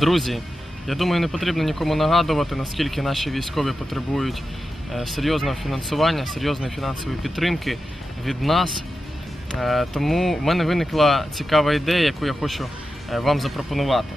Друзі, я думаю, не потрібно нікому нагадувати, наскільки наші військові потребують е, серйозного фінансування, серйозної фінансової підтримки від нас. Е, Тому в мене виникла цікава ідея, яку я хочу е, вам запропонувати.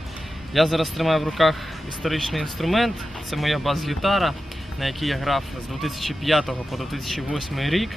Я зараз тримаю в руках історичний інструмент. Це моя бас-гітара, на якій я грав з 2005 по 2008 рік.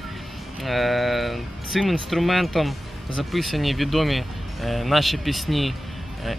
Цим інструментом записані відомі наші пісні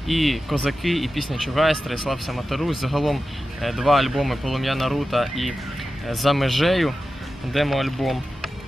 і Козаки, і пісня Чугайстра, і Слався Матарусь. Загалом е, два альбоми Полум'яна Рута і е, За межею демо-альбом.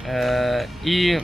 Е, І е,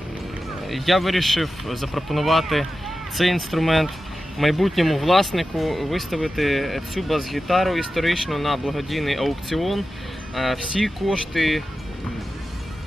я вирішив запропонувати цей інструмент майбутньому власнику виставити цю бас-гітару історичну на благодійний аукціон. Е, Всі кошти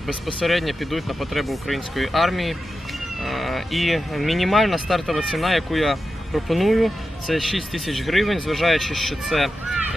безпосередньо підуть на потреби української армії. Е, І мінімальна стартова ціна, яку я пропоную, це 6 тисяч гривень, зважаючи, що це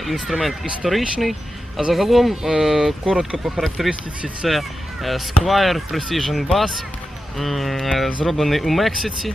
інструмент історичний. А загалом, е, коротко по характеристиці, це е, Squire Precision Bass, е, зроблений у Мексиці.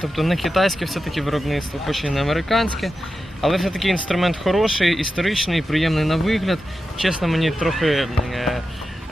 Тобто не китайське все-таки виробництво, хоч і не американське. Але все-таки інструмент хороший, історичний, приємний на вигляд. Чесно, мені трохи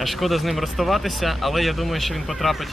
шкода з ним розставатися, але я думаю, що він потрапить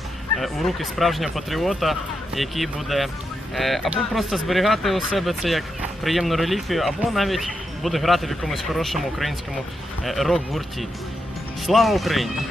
у руки справжнього патріота, який буде або просто зберігати у себе це як приємну реліквію, або навіть буде грати в якомусь хорошому українському е, рок-гурті. Слава Україні!